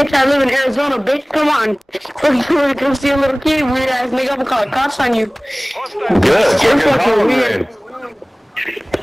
Bitch, I live in Arizona, bitch. Come on. Fuck you wanna come see a little kid, weird ass nigga. I'm gonna call the cops on you. Good. You're Fucking weird.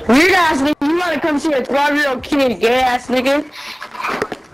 Weird ass nigga, you wanna come see a 12 year old kid, gay ass nigga?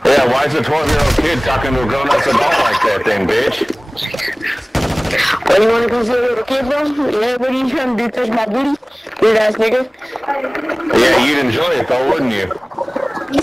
Yeah, why is a 12 year old kid talking to a grown ass adult like that then, bitch? What, you wanna come see a little kid, bro? Yeah, what are you trying to do? Touch my booty? Weird ass nigga. Yeah, you'd enjoy it though, wouldn't you?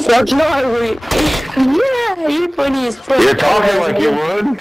Fuck no, I would. yeah, you funny as fuck. You're talking like you would.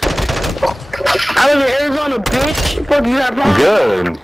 I live in Arizona, bitch. Fuck you have wrong. Good.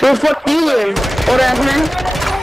Where the fuck do you live, old ass man?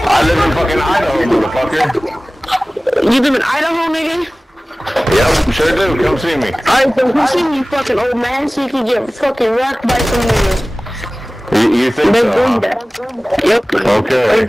I live in fucking Idaho, motherfucker. You live in Idaho, nigga? Yep, sure do. Come see me. Alright, so who seen you fucking old man so you can get fucking rocked by some niggas? You, you think They so? huh? that. Yep. Okay.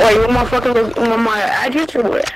Why, you want my fucking, want my address or what?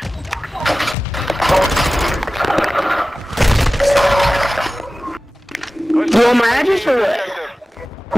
You want my address or what?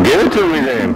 Give it to me then.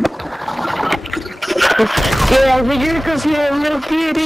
Yeah, I figured because you're a little kid.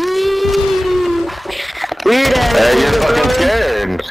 Weird ass. Hey, you're fucking bro. scared.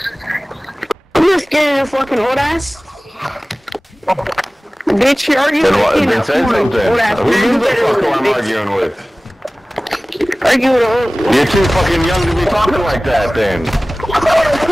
I'm not scared of fucking old ass. Bitch, you're arguing Then, with what, then say something. Old ass Who you You the fuck who I'm arguing with? Argue with a You're too fucking young to be talking like that then.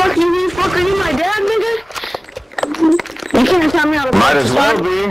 Fuck you, you fuck, are you my dad, nigga? You can't tell me how to Might as well talk. be.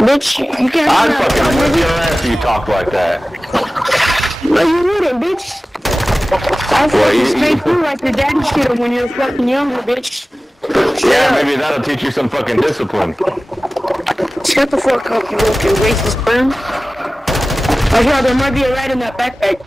Bitch, you can't I'd tell me how to fucking whip nigga. your ass if you talk like that. No, you wouldn't, bitch. I'll Well, fucking you- straight through like your daddy shit when you were fucking younger, bitch. Yeah, maybe that'll teach you some fucking discipline. Shut the fuck up, you fucking racist sperm. Oh yeah, there might be a rat in that backpack.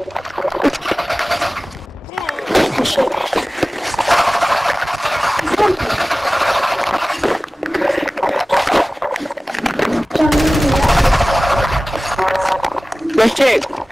Let's check. I'll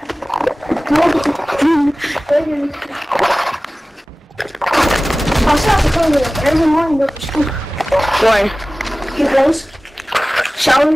stop the with every morning to school. Why? He goes, shower,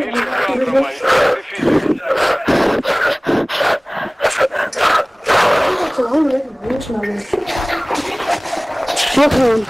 Look him.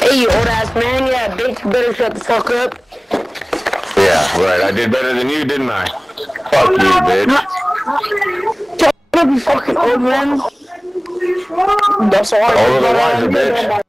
Hey, you old ass man, yeah, bitch, better shut the fuck up. Yeah, right. I did better than you, didn't I? Fuck you, bitch. Up, you fucking old man. That's all. Older than wiser, bitch.